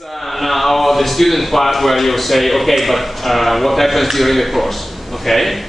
Uh, now the student part where you say, okay, but uh, what happens during the course? Okay.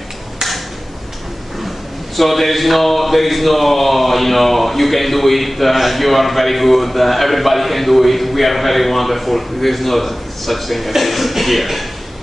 So there is no, there is no, you know, you can do it. Uh, you are very good. Uh, everybody can do it. We are very wonderful. There is no such thing as this here.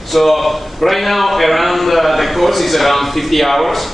So right now, around uh, the course is around 50 hours,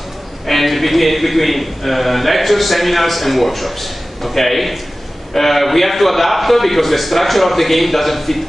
and between between uh, lectures, seminars, and workshops. Okay. Uh, we have to adapt because the structure of the game doesn't fit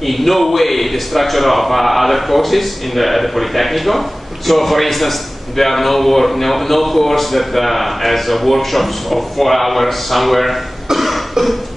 in no way the structure of uh, other courses in the, the Politecnico. So, for instance, there are no, wor- no, no course that uh, has uh, workshops of four hours somewhere.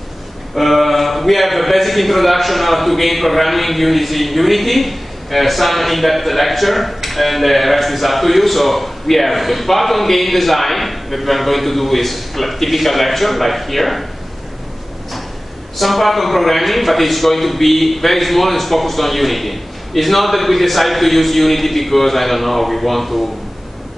Uh, we have a basic introduction uh, to game programming using Unity, uh, some in-depth lecture, and the rest is up to you. So we have the part on game design that we are going to do is typical lecture, like here. Some part on programming, but it's going to be very small and focused on Unity. It's not that we decided to use Unity because, I don't know, we want to...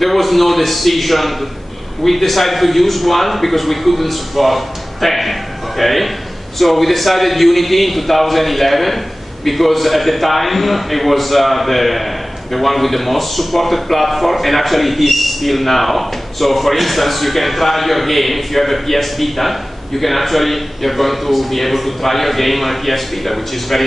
There was no decision. We decided to use one because we couldn't support 10, okay? So we decided Unity in 2011 because at the time it was uh, the, the one with the most supported platform and actually it is still now. So for instance, you can try your game if you have a PS Vita, you can actually, you're going to be able to try your game on PS which is very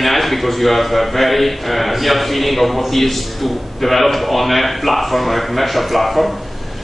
nice because you have a very uh, real feeling of what is to develop on a platform, on a commercial platform.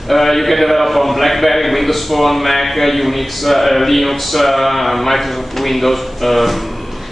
Uh, you can develop on BlackBerry, Windows Phone, Mac, uh, Unix, uh, Linux, uh, Microsoft Windows, um,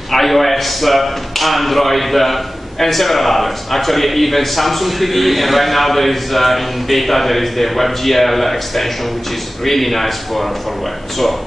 iOS, uh, Android, uh, and several others. Actually, even Samsung TV, and right now there is uh, in beta there is the WebGL extension, which is really nice for, for web. So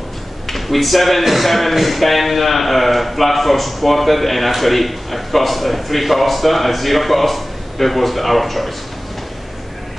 with seven, seven, ten uh, uh, platforms supported, and actually at cost, uh, free cost, uh, zero cost, that was our choice.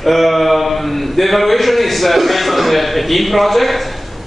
Um, the evaluation is uh, based on a, a team project,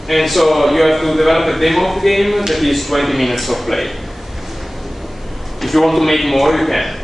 and so you have to develop a demo of the game that is 20 minutes of play. If you want to make more, you can.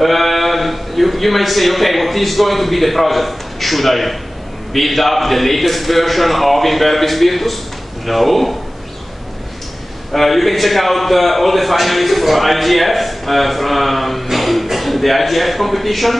Um, you, you might say, okay, what is going to be the project? Should I build up the latest version of In Verbis Virtus? No. Uh, you can check out uh, all the finalists for IGF uh, from the IGF competition.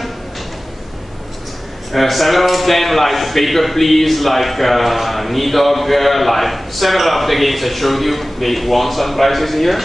Uh, several of them, like Paper Please, like uh, Nidhogg, uh, like several of the games I showed you, they won some prizes here.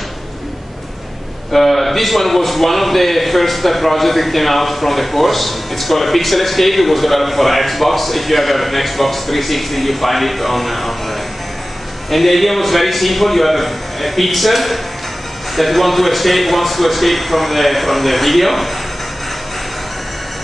Uh, this one was one of the first uh, projects that came out from the course. It's called Pixel Escape. It was developed for Xbox. If you have an Xbox 360, you find it on. On and the idea was very simple. You have a, a pixel that want to escape, wants to escape from the from the video.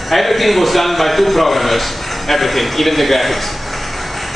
Everything was done by two programmers. Everything, even the graphics.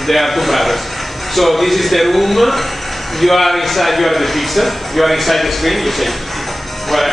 They are two brothers. So this is the room. You are inside. You are the pixel. You are inside the screen. You say, well,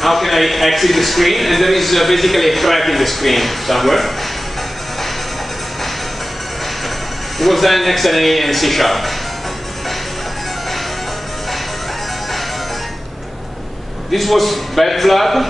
how can I exit the screen? And there is uh, basically a crack in the screen somewhere. It was in XNA and C Sharp. This was Bad Blood.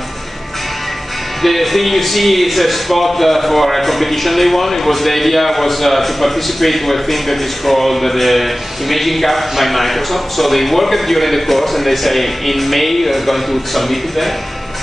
The thing you see is a spot uh, for a competition they won. It was the idea was uh, to participate to a thing that is called the Imagine Cup by Microsoft. So they worked during the course and they say in May we are going to submit it there.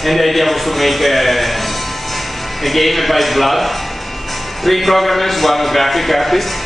And the idea was to make a, a game by Blood. Three programmers, one graphic artist.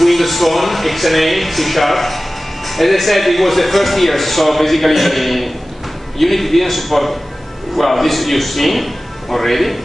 Windows Phone, XNA, C Sharp. As I said, it was the first year, so basically Unity didn't support, well, this you've seen already.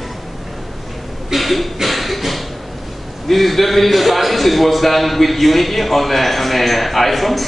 this is Little Bunnies, it was done with Unity on an iPhone.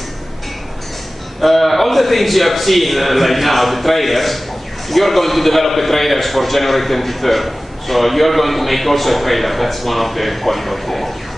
Uh, all the things you have seen uh, right now, the trailers, you're going to develop the trailers for January 23rd. So you're going to make also a trailer, that's one of the points of the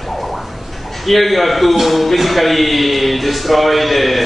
here you have to basically destroy the,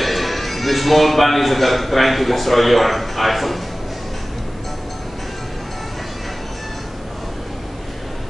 the small bunnies that are trying to destroy your iPhone.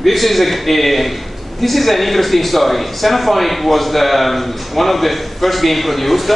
This is a, a this is an interesting story. Xenophonic was the, um, one of the first game produced.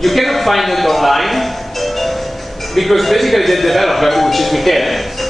You cannot find it online because basically the developer, which is Michele,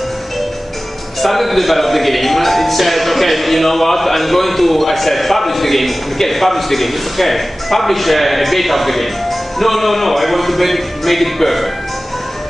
started to develop the game, it said, okay, you know what, I'm going to, I said, publish the game. Okay, publish the game, it's okay. Publish a, a beta of the game. No, no, no, I want to make it, make it perfect.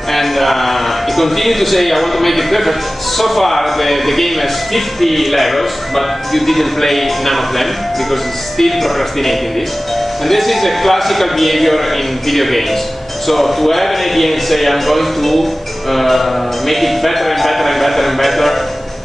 And uh, he continued to say, I want to make it perfect. So far, the, the game has 50 levels, but you didn't play none of them, because it's still procrastinating this. And this is a classical behavior in video games. So to have an idea and say, I'm going to uh, make it better and better and better and better,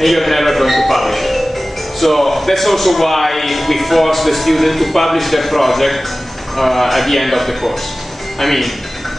and you're never going to publish it. So that's also why we force the student to publish their project uh, at the end of the course. I mean,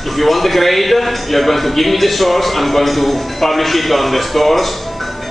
if you want the grade, you're going to give me the source, I'm going to publish it on the stores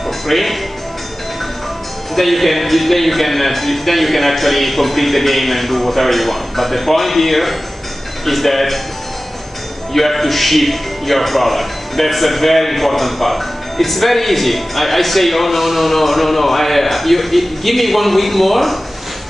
for free. Then you can, then you can, uh, then you can actually complete the game and do whatever you want. But the point here is that you have to ship your product. That's a very important part. It's very easy. I, I say, oh no, no, no, no, no. I, uh, you, it, give me one week more.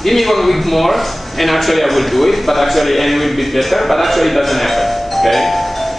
Give me one week more, and actually I will do it. But actually, and it will be better. But actually, it doesn't happen. Okay,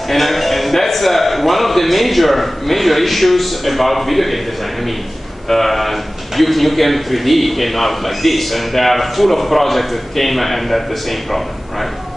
and, and that's uh, one of the major major issues about video game design. I mean, uh, Duke Nukem 3D came out like this, and they are full of projects that came and had the same problem, right?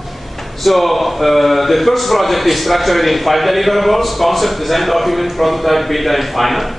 So uh, the first project is structured in five deliverables: concept, design document, prototype, beta, and final.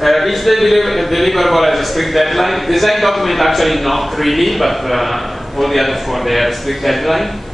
Uh, each deliverable has a strict deadline. Design document actually not really, but uh, all the other four they have a strict deadline.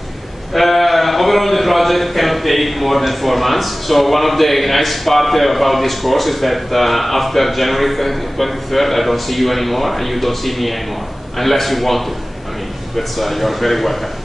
Uh, overall, the project cannot take more than four months. So one of the nice part about this course is that uh, after January 23rd, I don't see you anymore, and you don't see me anymore, unless you want to. I mean, that's uh, you're very welcome.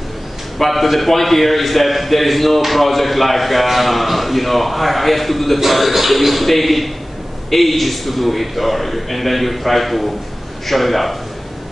But the point here is that there is no project like, uh, you know, I, I, have to do the project. You take it ages to do it, or and then you try to shut it up.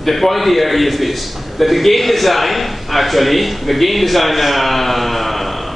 the point here is this, that the game design, actually, the game design uh,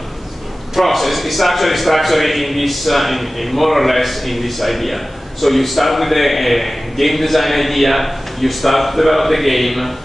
process is actually structured in this, uh, in, in, more or less in this idea. So you start with a, a, game design idea, you start to develop the game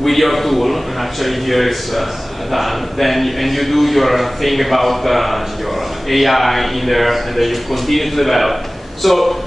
with your tool, and actually here is uh, done, then you, and you do your thing about uh, your AI in there, and then you continue to develop. So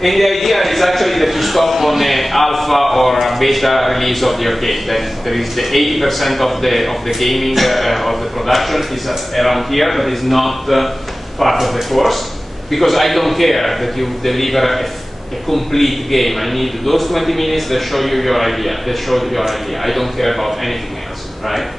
and the idea is actually that you stop on the alpha or beta release of your game. Then there is the 80% of the of the gaming uh, of the production is around here, but is not uh, part of the course because I don't care that you deliver a, a, complete game. I need those 20 minutes that show you your idea. That show you your idea. I don't care about anything else, right?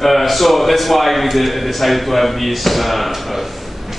Uh, so that's why we de decided to have these uh, uh,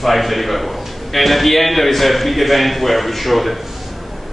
five deliverables. And at the end, there is a big event where we show the,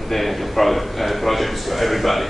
the, the uh, projects to everybody.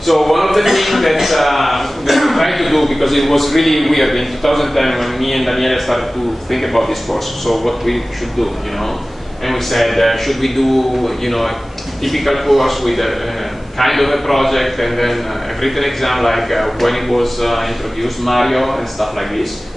So one of the things that, uh, that we tried to do, because it was really weird in 2010 when me and Daniele started to think about this course, so what we should do, you know, and we said, uh, should we do, you know, a typical course with a, kind of a project and then uh, a written exam like uh, when it was uh, introduced Mario and stuff like this.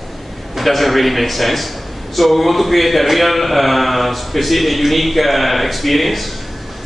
It doesn't really make sense. So we want to create a real, uh, specific, unique uh, experience.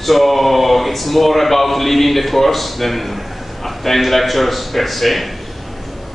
So it's more about living the course than attend lectures per se.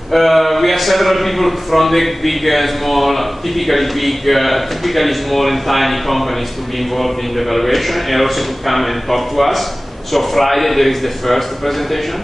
Uh, we have several people from the big and small, typically big, uh, typically small and tiny companies to be involved in the evaluation and also to come and talk to us. So Friday there is the first presentation.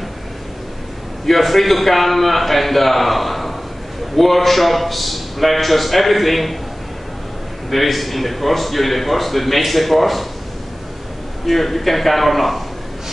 You are free to come and uh, workshops, lectures, everything there is in the course, during the course, that makes the course, you, you can come or not.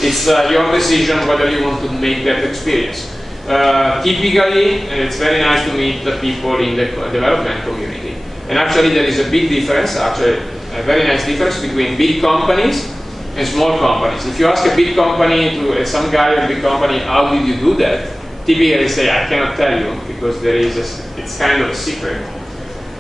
It's uh, your decision whether you want to make that experience. Uh, typically, it's very nice to meet the people in the development community. And actually, there is a big difference, actually, a very nice difference between big companies and small companies. If you ask a big company, to uh, some guy in a big company, how did you do that? Typically, say, I cannot tell you because there is a, it's kind of a secret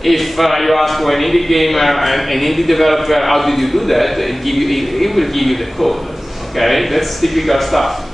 if uh, you ask for an indie gamer and an indie developer, how did you do that? It, give you, it, it, will give you the code. Okay, that's typical stuff.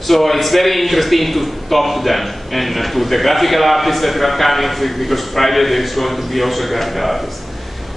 So it's very interesting to talk to them and uh, to the graphical artists that are coming because Friday there is going to be also a graphical artist.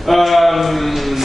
Um,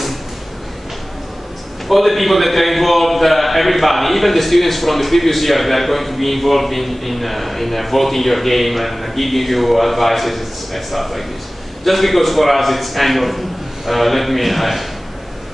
all the people that are involved, uh, everybody, even the students from the previous year, they are going to be involved in, in, uh, in uh, voting your game and giving you advices and stuff like this just because for us it's kind of, uh, let me, I,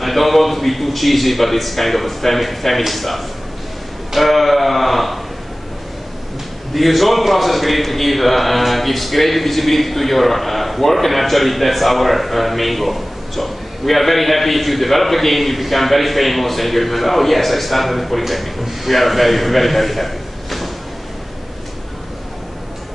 I don't want to be too cheesy, but it's kind of a family, family stuff. Uh, the whole process give, uh, gives great visibility to your uh, work, and actually that's our uh, main goal. So we are very happy if you develop a game, you become very famous, and you remember, oh yes, I started at Polytechnic. We are very, very, very happy.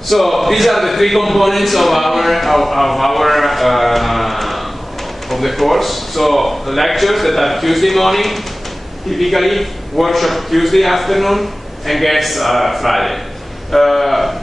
So these are the three components of our of, of our uh, of the course. So the lectures that are Tuesday morning, typically workshop Tuesday afternoon, and guests uh, Friday. Uh,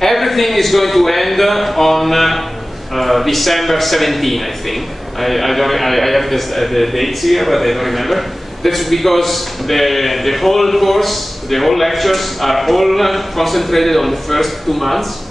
everything is going to end on uh, December 17, I think. I, I don't. I, I have this, uh, the dates here, but I don't remember. That's because the, the whole course, the whole lectures are all concentrated on the first two months,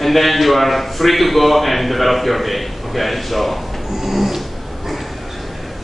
and then you are free to go and develop your game. Okay, so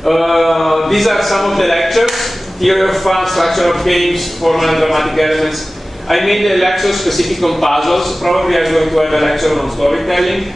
uh, these are some of the lectures: theory of fun, structure of games, formal and dramatic elements. I made a lecture specific on puzzles. Probably I'm going to have a lecture on storytelling,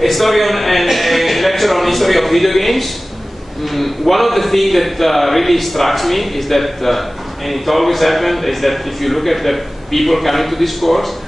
a story on and a lecture on history of video games. Mm, one of the things that uh, really strikes me is that, uh, and it always happened, is that if you look at the people coming to this course,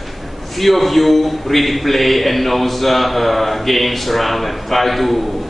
few of you really play and knows uh, uh, games around and try to,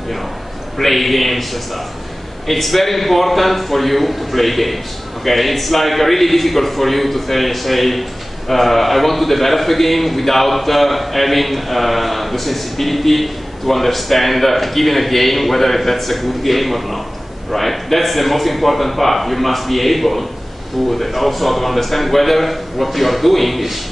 you know, play games and stuff. It's very important for you to play games. Okay, it's like really difficult for you to say, uh, I want to develop a game without uh, having the sensibility to understand, uh, given a game, whether that's a good game or not, right? That's the most important part. You must be able to also to understand whether what you are doing is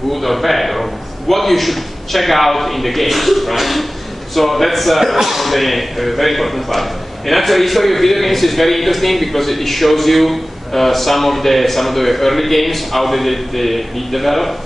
good or bad, or what you should check out in the game, right? So that's uh, the uh, very important part. And actually, history of video games is very interesting because it shows you uh, some of the some of the early games, how they, they, they develop,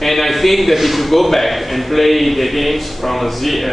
and I think that if you go back and play the games from Z, uh,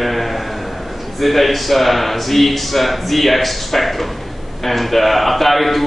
ZX, uh, ZX, uh, ZX Spectrum and uh, Atari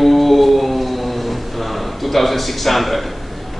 uh, 2600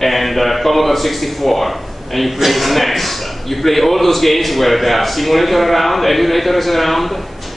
and Commodore 64 and you play NES, you play all those games where there are simulators around, emulators around,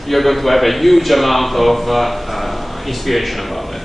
you're going to have a huge amount of inspiration about it.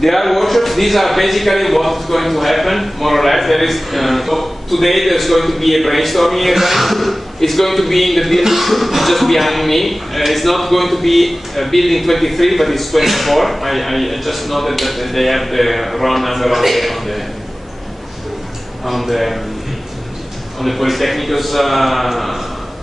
there are workshops. These are basically what is going to happen, more or less. There is uh, so today. There's going to be a brainstorming event. It's going to be in the building just behind me. Uh, it's not going to be uh, building 23, but it's 24. I, I, just noted that they have the wrong number on the on the on the, on the Polytechnicus uh,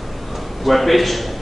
webpage.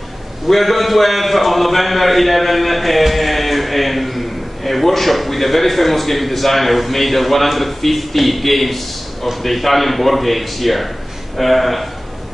We are going to have on November 11 uh, um, a workshop with a very famous game designer who made uh, 150 games of the Italian board games here. Uh,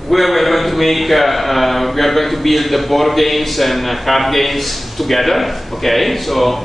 where we're going to make, uh, uh we are going to build the board games and uh, card games together. Okay, so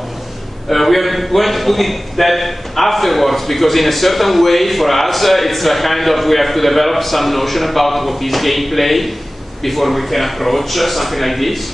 uh, we are going to put it that afterwards because in a certain way for us it's a kind of we have to develop some notion about what is gameplay before we can approach something like this.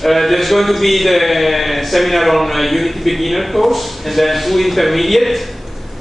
Uh, there's going to be the seminar on uh, Unity beginner course, and then two intermediate.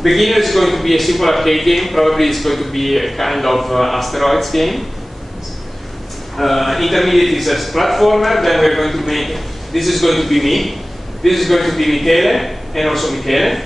Beginner is going to be a simple arcade game, probably it's going to be a kind of uh, asteroids game. Uh, intermediate is a platformer, then we're going to make, this is going to be me, this is going to be Michele, and also Michele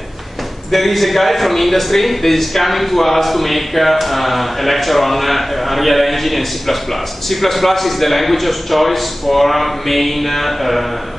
there is a guy from industry that is coming to us to make uh, uh, a lecture on uh, Unreal Engine and C++. C++ is the language of choice for main uh,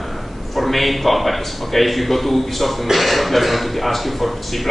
for main companies. Okay, if you go to Ubisoft and Microsoft, they're going to ask you for C++,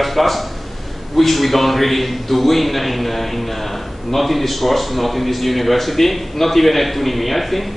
which we don't really do in in, uh, in uh, not in this course, not in this university, not even at Unimi, I think.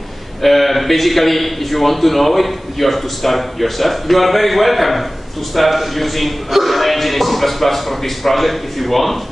basically, if you want to know it, you have to start yourself. You are very welcome to start using an Engine in C++ for this project if you want.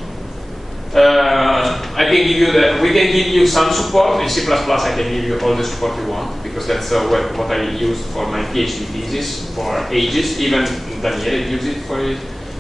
Uh, I can give you the, we can give you some support. In C++, I can give you all the support you want because that's uh, what, what, I used for my PhD thesis for ages. Even Daniele used it for his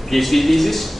PhD thesis.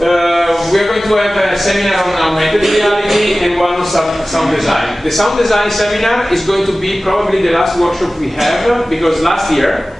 Uh, we are going to have a seminar on augmented reality and one on sound, sound design. The sound design seminar is going to be probably the last workshop we have because last year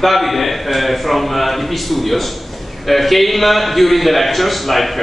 Davide uh, from uh, DP Studios came during the lectures, like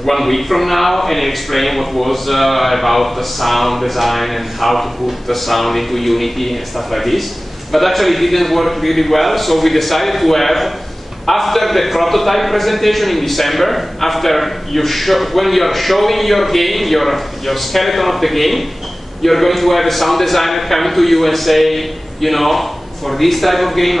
one week from now and explain what was uh, about the sound design and how to put the sound into Unity and stuff like this. But actually it didn't work really well, so we decided to have, after the prototype presentation in December, after you show, when you're showing your game, your, your skeleton of the game, you're going to have a sound designer come to you and say, you know, for this type of game,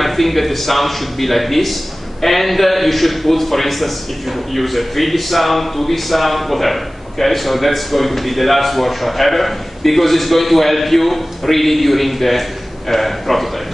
I think that the sound should be like this. And uh, you should put, for instance, if you use a 3D sound, 2D sound, whatever. Okay, so that's going to be the last workshop ever because it's going to help you really during the uh, prototype.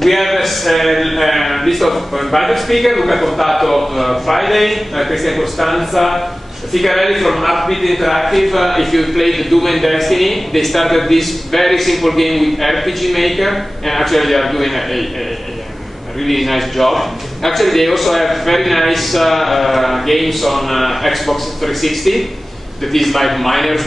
We have a, a list of invited speakers. Luca Contato uh, Friday, uh, Cristian Costanza, Ficarelli from Heartbit Interactive, uh, if you played Doom and Destiny, they started this very simple game with RPG Maker, and actually they are doing a, a, a really nice job. Actually, they also have very nice uh, uh, games on uh, Xbox 360, that is like Miners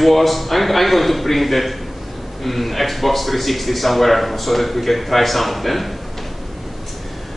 Wars. I'm, I'm going to bring the um, Xbox 360 somewhere so that we can try some of them.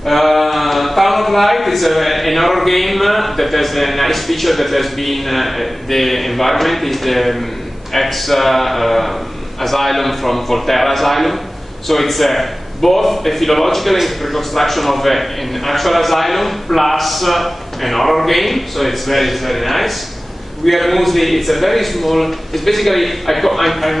Uh, Town of Light is a, an horror game that has a nice feature that has been uh, the environment is the um, ex uh, um, asylum from Volterra Asylum. So it's uh, both a philological reconstruction of an actual asylum plus uh, an horror game. So it's very, very nice. We are mostly, it's a very small, it's basically, I, I,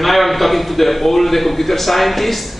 now I'm talking to the, all the computer scientists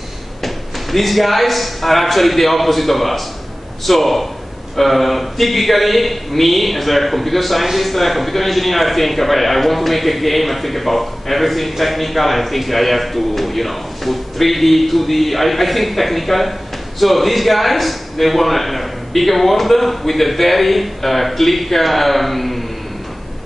these guys are actually the opposite of us. So, uh, typically, me as a computer scientist, a computer engineer, I think, okay, I want to make a game, I think about everything technical, I think I have to, you know, put 3D, 2D, I, I think technical. So these guys, they want a, a bigger world with a very uh, click, um,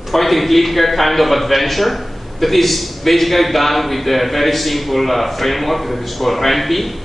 point and click kind of adventure that is basically done with a very simple uh, framework that is called Ren'Py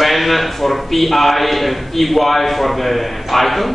ren for pi and py for the Python.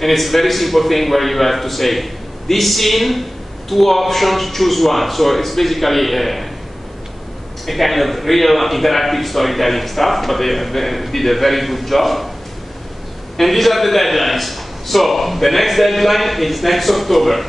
And it's a very simple thing where you have to say, this scene, two options, choose one. So it's basically a, a kind of real interactive storytelling stuff, but they, uh, they did a very good job. And these are the deadlines. So the next deadline is next October.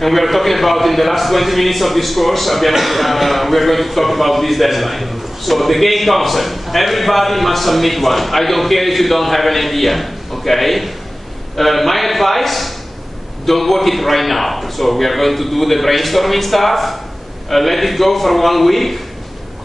And we are talking about, in the last 20 minutes of this course, uh, we are going to talk about this deadline. So the game concept, everybody must submit one. I don't care if you don't have an idea, okay? Uh, my advice, don't work it right now. So we are going to do the brainstorming stuff, uh, let it go for one week,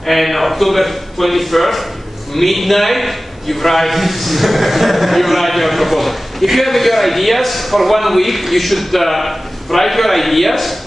and October 21st, midnight, you write, you write your proposal. If you have your ideas for one week, you should uh, write your ideas,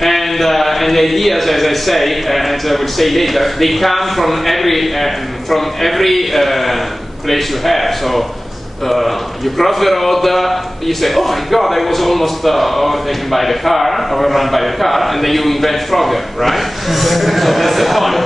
and, uh, and the ideas, as I say, uh, as I will say later, they come from every, um, from every uh, place you have. So uh, you cross the road, uh, you say, oh my god, I was almost uh, overtaken by the car, overrun by the car, and then you invent Frogger, right? so that's the point.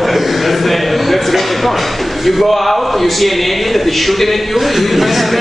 That's, the, that's really the point. You go out, you see an alien that is shooting at you, you invent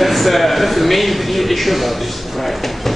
that's, that's the main issue about this, right?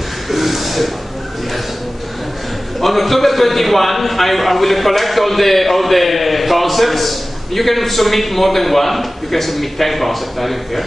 On October 21, I, I, will collect all the all the concepts. You can submit more than one. You can submit 10 concepts, I don't care.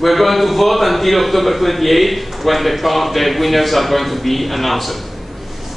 We're going to vote until October 28 when the, the winners are going to be announced.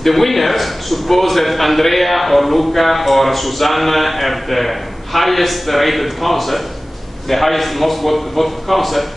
The winners, suppose that Andrea or Luca or Susanna have the highest rated concept, the highest, most voted concept,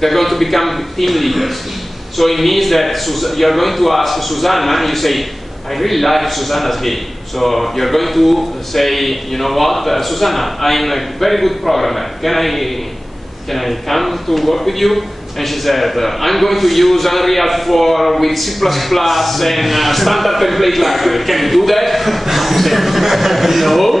they're going to become team leaders. So it means that you're going to ask Susanna, and you say, I really like Susanna's game. So you're going to say, you know what, uh, Susanna, I'm a very good programmer. Can I, can I come to work with you? And she said, I'm going to use Unreal 4 with C++ and uh, standard template library. Can you do that? say, no.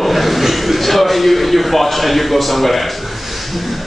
So you, you watch and you go somewhere else.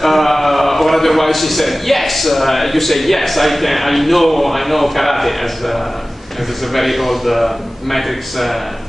Uh, or otherwise she said yes. Uh, you say yes. I can. I know. I know karate as uh, as a very old uh, matrix uh,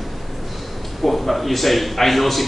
quote. But you say I know C++.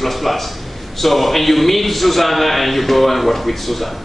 So and you meet Susanna and you go and work with Susanna.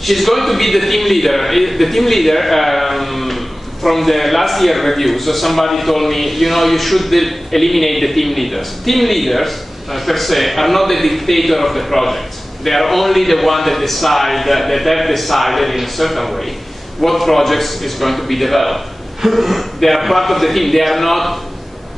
She's going to be the team leader. Eh, the team leader. Um, from the last year review, so somebody told me, you know, you should eliminate the team leaders. Team leaders, uh, per se, are not the dictator of the project they are only the one that decide, that have decided in a certain way. what projects is going to be developed. they are part of the team. They are not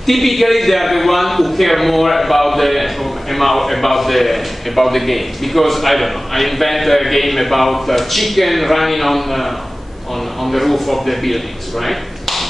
typically they are the one who care more about the about the about the game because I don't know I invent a game about uh, chicken running on uh, on on the roof of the buildings right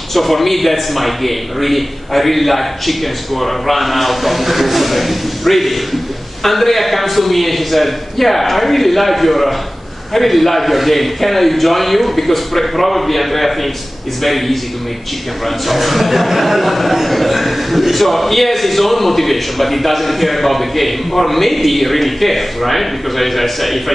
so for me that's my game really I really like chickens go run out on the roof really Andrea comes to me and she said yeah I really like your uh, I really like your game. Can I join you? Because probably Andrea thinks it's very easy to make chicken run so he has his own motivation, but he doesn't care about the game. Or maybe he really cares, right? Because as I say, if I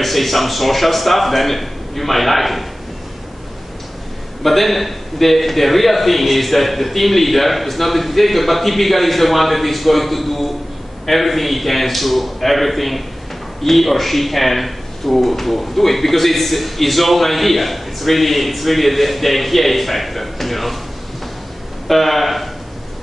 say some social stuff, then you might like it. But then the, the real thing is that the team leader is not the dictator, but typically is the one that is going to do everything he can to everything he or she can to, to do it because it's his own idea. It's really it's really the, the IKEA effect, you know. Uh,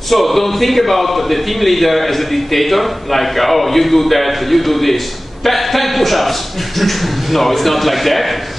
so don't think about the team leader as a dictator, like oh you do that, you do this, ten, push-ups. no, it's not like that.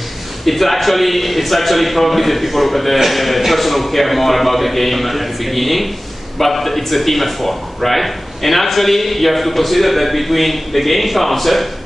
It's actually it's actually probably the people the, the person who care more about the game at the beginning, but it's a team effort, right? And actually you have to consider that between the game concept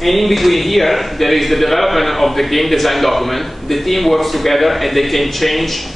and in between here, there is the development of the game design document. The team works together and they can change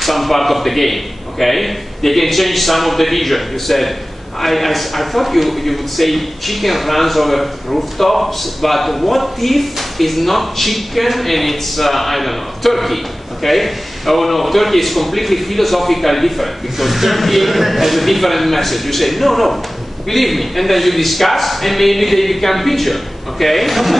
some part of the game, okay? They can change some of the vision. You said, I, I, I, thought you, you would say chicken runs over rooftops, but what if it's not chicken and it's, uh, I don't know, turkey, okay? Oh no, turkey is completely philosophically different because turkey has a different message. You say, no, no, believe me. And then you discuss and maybe they become pigeon, okay?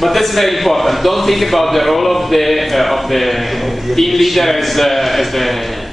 but that's very important. Don't think about the role of the uh, of the team leader as uh, as the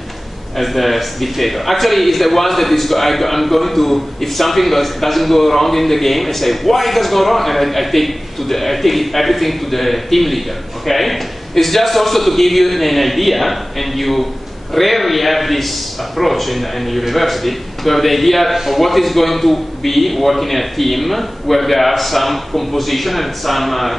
as the dictator. Actually, is the one that is go I, am going to if something does, doesn't go wrong in the game, I say why it does go wrong, and I, I take to the I take everything to the team leader. Okay, it's just also to give you an idea, and you rarely have this approach in, in the university to have the idea of what is going to be working in a team where there are some composition and some uh,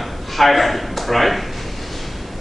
hierarchy, right?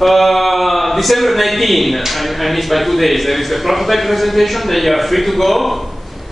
Uh, December 19, I, I missed by two days, there is the prototype presentation, then you are free to go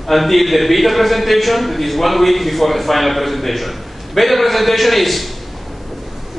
until the beta presentation, that is one week before the final presentation. Beta presentation is,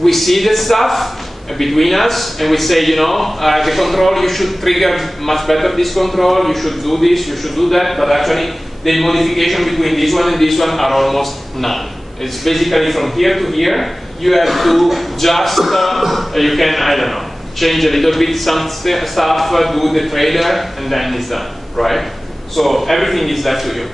we see the stuff, between us and we say, you know, uh, the control, you should trigger much better this control, you should do this, you should do that, but actually the modification between this one and this one are almost none. It's basically from here to here, you have to just, uh, you can, I don't know, change a little bit some st stuff, uh, do the trailer, and then it's done, right? So everything is left to you.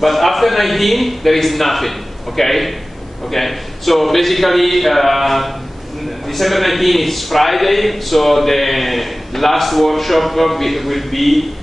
But after 19, there is nothing, okay? Okay, so basically, uh, December 19 is Friday, so the last workshop will be,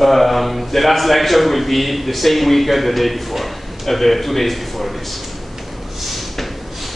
um, the last lecture will be the same week as the day before, uh, the two days before this.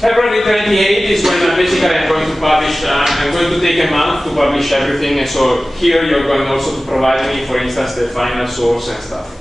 February 28 is when uh, basically I'm going to publish, uh, I'm going to take a month to publish everything, and so here you're going also to provide me, for instance, the final source and stuff.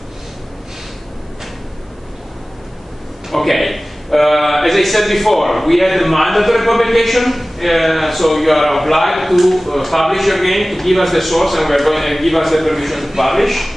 Okay, uh, as I said before, we had a mandatory publication, uh, so you are obliged to uh, publish your game, to give us the source, and we're going to give us the permission to publish.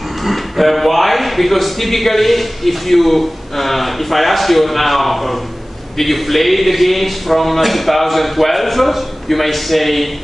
Uh, why? Because typically, if you, uh, if I ask you now, um, did you play the games from 2012? You may say,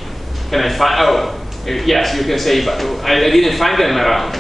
can I find? Oh, yes, you can say, but I, I didn't find them around.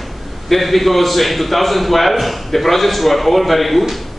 That's because in 2012 the projects were all very good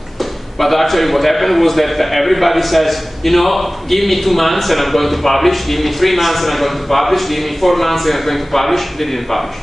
but actually what happened was that everybody says, you know, give me two months and I'm going to publish, give me three months and I'm going to publish, give me four months and I'm going to publish. They didn't publish.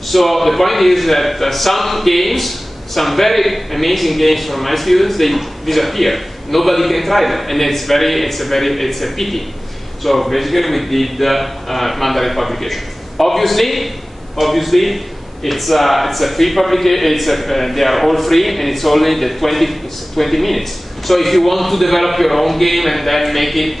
So the point is that uh, some games, some very amazing games from my students, they disappear. Nobody can try them, and it's very, it's a very, it's a pity. So basically, we did uh, uh, mandatory publication. Obviously, obviously, it's a, uh, it's a free publication, it's a, uh, they are all free and it's only the 20, 20 minutes. So if you want to develop your own game and then make it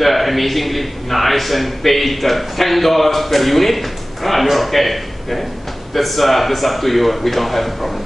uh, amazingly nice and pay it uh, $10 per unit, ah, you're okay. okay? That's, uh, that's up to you. We don't have a problem.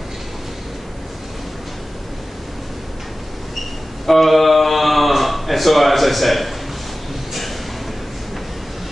And so, as I said,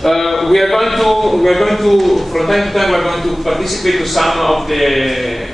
Uh, we are going to we are going to from time to time we are going to participate to some of the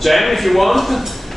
jam if you want.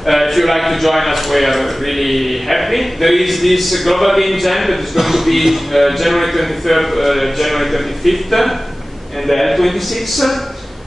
Uh, if you like to join us, we are really happy. There is this global game jam that is going to be uh, January 23rd, uh, January 35th, and the L26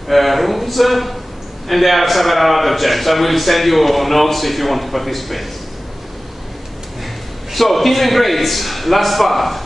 uh, rooms, and there are several other jams. I will send you notes if you want to participate. So, team grades, last part.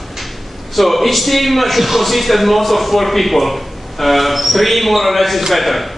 So each team should consist at most of four people. Uh, three more or less is better.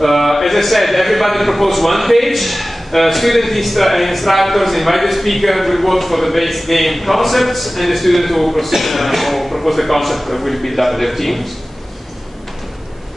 Uh, as I said, everybody proposed one page. Uh, student instru instructors invite the speaker will vote for the base game concepts, and the student who, uh, who propose the concept will build up their teams.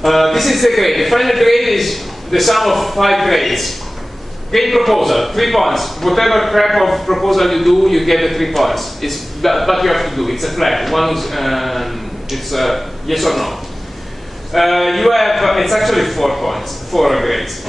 Uh, this is the grade. The final grade is the sum of five grades. Game proposal, three points. Whatever crap of proposal you do, you get the three points. It's but you have to do. It's a flag. One is um, it's a yes or no. Uh, you have it's actually four points, four grades.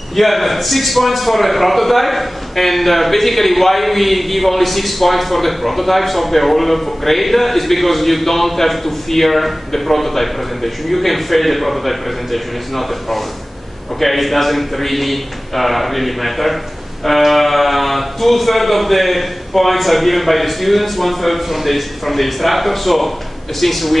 You have six points for a prototype, and uh, basically why we give only six points for the prototypes of the whole grade is because you don't have to fear the prototype presentation. You can fail the prototype presentation; it's not a problem. Okay, it doesn't really uh, really matter. Uh, two thirds of the points are given by the students, one third from the from the instructor. So since we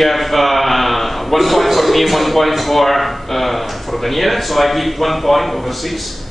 have uh, one point for me, one point for uh, for Daniele, so I give one point over six.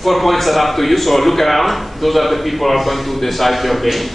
Four points are up to you. So look around; those are the people who are going to decide your game.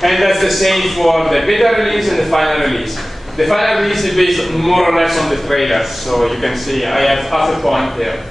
And that's the same for the beta release and the final release. The final release is more or less on the trailer, so you can see I have half a point there.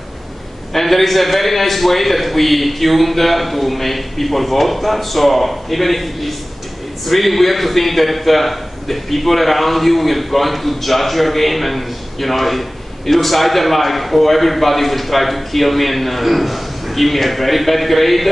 And there is a very nice way that we tuned uh, to make people vote. So even if it's, it's really weird to think that uh, the people around you are going to judge your game, and you know it, it, looks either like oh everybody will try to kill me and uh, give me a very bad grade.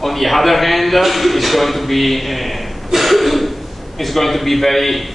On the other hand, it's going to be uh, it's going to be very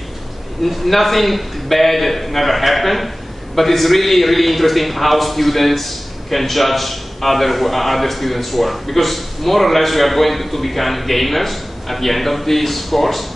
nothing bad never happened, but it's really, really interesting how students can judge other, uh, other students' work. Because more or less we are going to become gamers at the end of this course.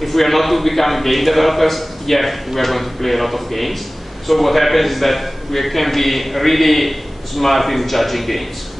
If we are not to become game developers, yet we are going to play a lot of games. So what happens is that we can be really smart in judging games.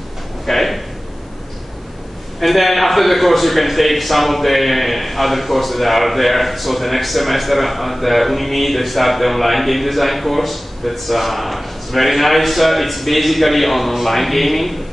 Okay? And then after the course, you can take some of the other courses that are there. So the next semester at the Unimi, they start the online game design course. That's uh, it's very nice. Uh, it's basically on online gaming.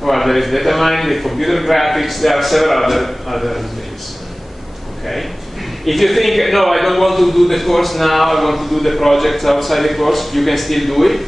Well, there is data mining, the computer graphics. There are several other other things. Okay. If you think, no, I don't want to do the course now. I want to do the projects outside the course. You can still do it.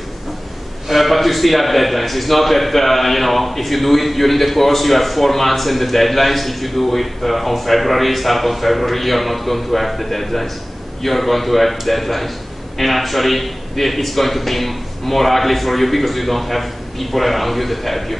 Uh, but you still have deadlines. It's not that, uh, you know, if you do it during the course, you have four months and the deadlines. If you do it uh, on February, start on February, you're not going to have the deadlines. You're going to have deadlines. And actually, it's going to be more ugly for you because you don't have people around you that help you.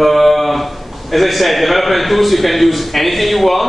Uh, as I said, development tools, you can use anything you want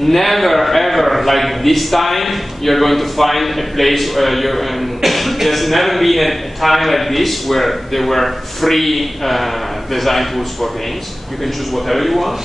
never ever like this time you're going to find a place where you're um, there's never been a, a, time like this where there were free uh, design tools for games. You can choose whatever you want.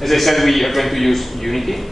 As I said we are going to use Unity.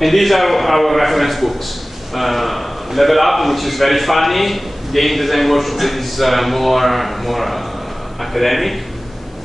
And these are our reference books. Uh, Level Up which is very funny. Game Design Workshop is uh, more more uh, academic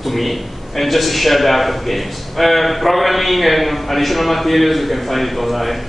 to me and Jesse Schell's art of games. Uh, programming and additional materials, you can find it online.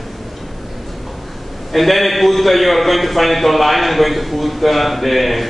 And then I put, uh, you're going to find it online, I'm going to put uh, the,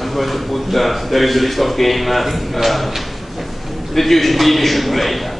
I'm going to put, uh, there is a list of games uh, uh, that you should, you should play.